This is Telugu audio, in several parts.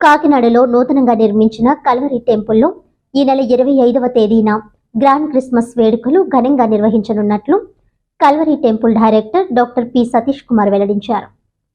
కాకినాడలో నూతనంగా నిర్మించిన కల్వరి టెంపుల్లో ఈ నెల ఇరవై ఐదవ తేదీన గ్రాండ్ క్రిస్మస్ వేడుకలు ఘనంగా నిర్వహించనున్నట్లు Calvary temple director doctor P Satish Kumar వెల్లడించారు.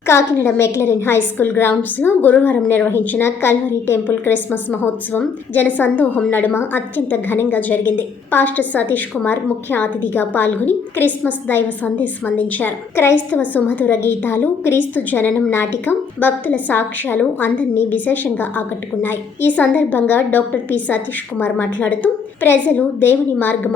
కాకినాడ మెక్లరిన్ హై స్కూల్ గ్రౌండ్స్లో గురువారం నిర్వహించిన కల్వరి టెంపుల్ క్రిస్మస్ మహోత్సవం జనసందోహం నడుమ అత్యంత ఘనంగా జరిగింది. పాస్టర్ సతీష్ కుమార్ ముఖ్య అతిథిగా పాల్గొని క్రిస్మస్ దైవ సందేశం అందించారు. క్రైస్తవ సుమధుర గీతాలు క్రీస్తు జననం నాటికం భక్తుల సాక్ష్యాలు అందరినీ విశేషంగా ఆకట్టుకున్నాయి. ఈ సందర్భంగా డాక్టర్ పి సతీష్ కుమార్ మాట్లాడుతూ ప్రజలు దేవుని మార్గం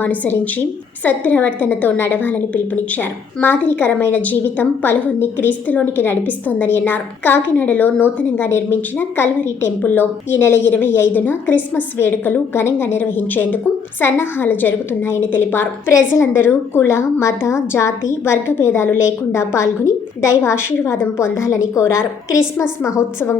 అనుసరించి సత్ప్రవర్తనతో నడవాలని పిలుపునిచ్చారు. మాదిరికరమైన జీవితం పలువురిని క్రీస్తులోనికి నడిపిస్తోందని అన్నారు. కాకినాడలో నూతనంగా నిర్మించిన కల్వరి టెంపుల్లో ఈ నెల ఇరవై ఐదున క్రిస్మస్ వేడుకలు ఘనంగా నిర్వహించేందుకు సన్నాహాలు జరుగుతున్నాయని తెలిపారు. ప్రజలందరూ కుల మత జాతి వర్గభేదాలు లేకుండా పాల్గొని దైవ ఆశీర్వాదం పొందాలని కోరారు. క్రిస్మస్ మహోత్సవం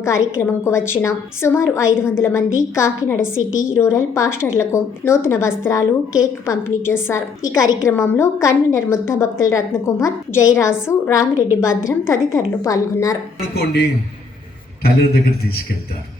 కార్యక్రమంకు వచ్చిన సుమారు ఐదు వందల మంది కాకినాడ సిటీ రూరల్ పాస్టర్లకు నూతన వస్త్రాలు కేక్ పంపిణీ చేశారు. ఈ కార్యక్రమంలో కన్వీనర్ ముద్దాభక్తుల రత్నకుమార్ జయరాజు రామిరెడ్డి భద్రం తదితరులు పాల్గొన్నారు. అనుకోండి టైలర్ దగ్గర తీసుకెళ్తారు.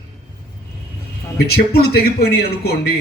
మీ చెప్పులు తెగిపోయినాయి అనుకోండి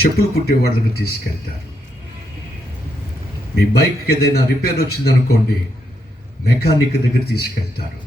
చెప్పులు కుట్టేవాడి దగ్గర తీసుకెళ్తారు. మీ బైక్ ఏదైనా రిపేర్ వచ్చిందనుకోండి మెకానిక్ దగ్గర తీసుకెళ్తారు.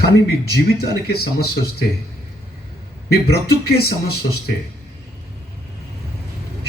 కానీ మీ జీవితానికే సమస్య వస్తే మీ బ్రతుక్కే సమస్య వస్తే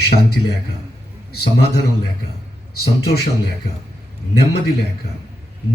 శాంతి లేక సమాధానం లేక సంతోషం లేక నెమ్మది లేక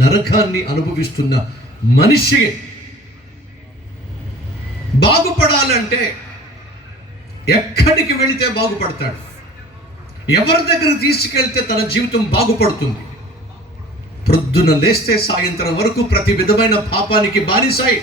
నరకాన్ని అనుభవిస్తున్న మనిషి బాగుపడాలంటే ఎక్కడికి వెళితే బాగుపడతాడు? ఎవరి దగ్గర తీసుకెళ్తే తన జీవితం బాగుపడుతుంది? ప్రొద్దున లేస్తే సాయంత్రం వరకు ప్రతి విధమైన పాపానికి బానిసాయి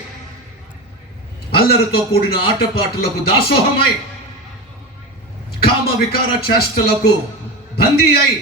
అల్లరితో కూడిన ఆటపాటలకు దాసోహమై కామ వికార చేష్టలకు బందీ అయి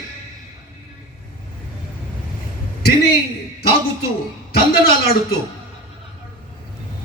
తిని తాగుతూ తందనాలాడుతూ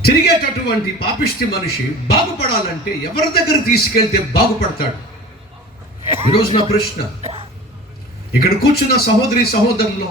తిరిగేటటువంటి పాపిష్టి మనిషి బాగుపడాలంటే ఎవరి దగ్గర తీసుకెళ్తే బాగుపడతాడు? ఈరోజు నా ప్రశ్న. ఇక్కడ కూర్చున్న సహోదరి సహోదరులో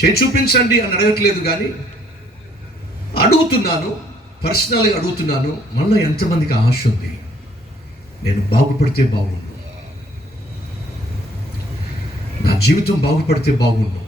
చేయి చూపించండి అని అడగట్లేదు కానీ అడుగుతున్నాను పర్సనల్గా అడుగుతున్నాను మన ఎంతమందికి ఆశ ఉంది? నేను బాగుపడితే బాగుండు. నా జీవితం బాగుపడితే బాగుండు.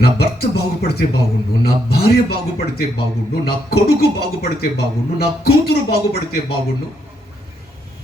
నా భర్త బాగుపడితే బాగుండు నా భార్య బాగుపడితే బాగుండు నా కొడుకు బాగుపడితే బాగుండు నా కూతురు బాగుపడితే బాగుండు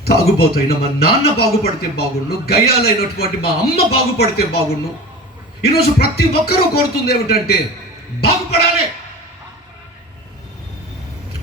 తాగుబోతైన మా నాన్న బాగుపడితే బాగుండు గయాలైనటువంటి మా అమ్మ బాగుపడితే బాగుండు. ఈరోజు ప్రతి ఒక్కరూ కోరుతుంది ఏమిటంటే బాగుపడాలి.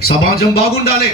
సమాజం బాగుండాలి.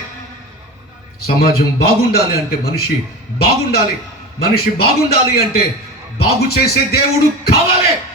సమాజం బాగుండాలి అంటే మనిషి బాగుండాలి. మనిషి బాగుండాలి అంటే బాగు చేసే దేవుడు కావాలి.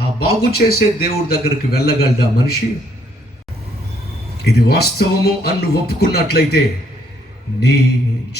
ఆ బాగు చేసే దేవుడి దగ్గరికి వెళ్ళగలడా మనిషి? ఇది వాస్తవము అన్ను ఒప్పుకున్నట్లయితే నీ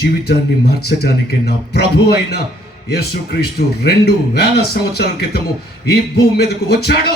జీవితాన్ని మార్చటానికి నా ప్రభు అయిన యేసుక్రీస్తు రెండు వేల సంవత్సరాల క్రితము ఈ భూమి మీదకు వచ్చాడు.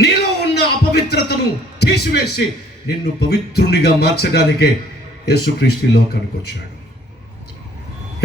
నీలో ఉన్న అపవిత్రతను తీసివేసి నిన్ను పవిత్రునిగా మార్చడానికే యేసుక్రీస్తు లోకానికి వచ్చాడు.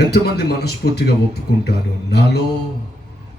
ఎంతమంది మనస్ఫూర్తిగా ఒప్పుకుంటారు నాలో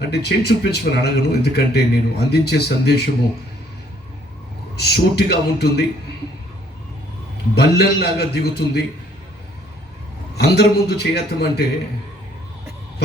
అంటే చేయి చూపించమని అడగను ఎందుకంటే నేను అందించే సందేశము సూటిగా ఉంటుంది బల్లెల్లాగా దిగుతుంది. అందరి ముందు చేయత్తమంటే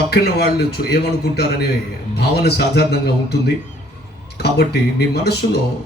పక్కన వాళ్ళు ఏమనుకుంటారనే భావన సాధారణంగా ఉంటుంది. కాబట్టి మీ మనసులో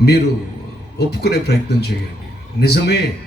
మీరు ఒప్పుకునే ప్రయత్నం చేయండి. నిజమే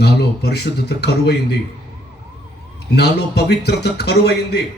నాలో పరిశుద్ధత కరువైంది. నాలో పవిత్రత కరువైంది.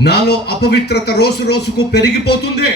నాలో అపవిత్రత రోజు రోజుకు పెరిగిపోతుంది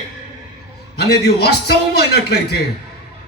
అనేది వాస్తవం అయినట్లయితే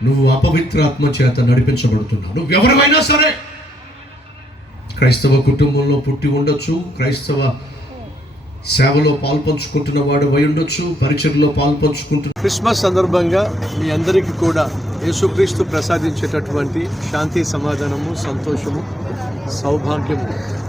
నువ్వు అపవిత్రాత్మ చేత నడిపించబడుతున్నావు. నువ్వు ఎవరివైనా సరే క్రైస్తవ కుటుంబంలో పుట్టి ఉండొచ్చు క్రైస్తవ సేవలో పాల్పంచుకుంటున్న వాడు వై ఉండొచ్చు పరిచయలో పాల్పంచుకుంటున్న క్రిస్మస్ సందర్భంగా మీ అందరికీ కూడా యేసుక్రీస్తు ప్రసాదించేటటువంటి శాంతి సమాధానము సంతోషము సౌభాగ్యము.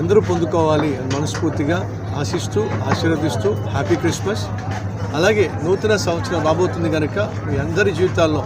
అందరూ పొందుకోవాలి అని మనస్ఫూర్తిగా ఆశిస్తూ ఆశీర్వదిస్తూ హ్యాపీ క్రిస్మస్. అలాగే నూతన సంవత్సరం రాబోతుంది కనుక మీ అందరి జీవితాల్లో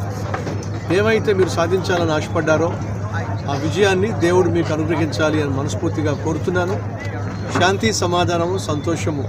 ఏమైతే మీరు సాధించాలని ఆశపడ్డారో ఆ విజయాన్ని దేవుడు మీకు అనుగ్రహించాలి అని మనస్ఫూర్తిగా కోరుతున్నాను. శాంతి సమాధానము సంతోషము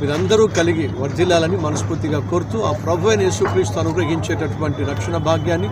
మీరందరూ కలిగి వర్ధిల్లాలని మనస్ఫూర్తిగా కోరుతూ ఆ ప్రభు అయిన యేసుక్రీస్తు అనుగ్రహించేటటువంటి రక్షణ భాగ్యాన్ని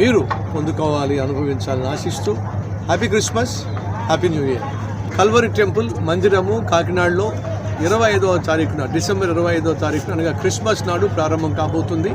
మీరు పొందుకోవాలి అనుభవించాలని ఆశిస్తూ happy Christmas happy new year. Calvary temple మందిరము కాకినాడలో ఇరవై ఐదవ తారీఖున డిసెంబర్ ఇరవై ఐదవ తారీఖున అనగా క్రిస్మస్ నాడు ప్రారంభం కాబోతుంది.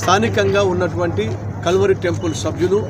స్థానికంగా ఉన్నటువంటి కల్వరి టెంపుల్ సభ్యులు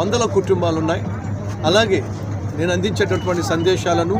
వందల కుటుంబాలు ఉన్నాయి అలాగే నేను అందించేటటువంటి సందేశాలను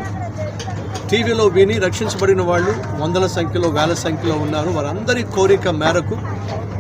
టీవీలో విని రక్షించబడిన వాళ్ళు వందల సంఖ్యలో వేల సంఖ్యలో ఉన్నారు. వారందరి కోరిక మేరకు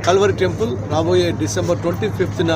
కల్వరి టెంపుల్ రాబోయే డిసెంబర్ ట్వంటీ ఫిఫ్త్న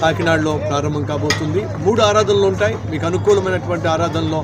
కాకినాడలో ప్రారంభం కాబోతుంది. మూడు ఆరాధనలు ఉంటాయి. మీకు అనుకూలమైనటువంటి ఆరాధనలో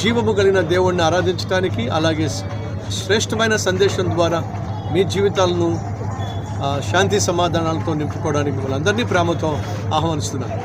జీవము కలిగిన దేవుణ్ణి ఆరాధించడానికి అలాగే శ్రేష్టమైన సందేశం ద్వారా మీ జీవితాలను శాంతి సమాధానాలతో నింపుకోవడానికి మిమ్మల్ని అందరినీ ప్రేమతో ఆహ్వానిస్తున్నాను.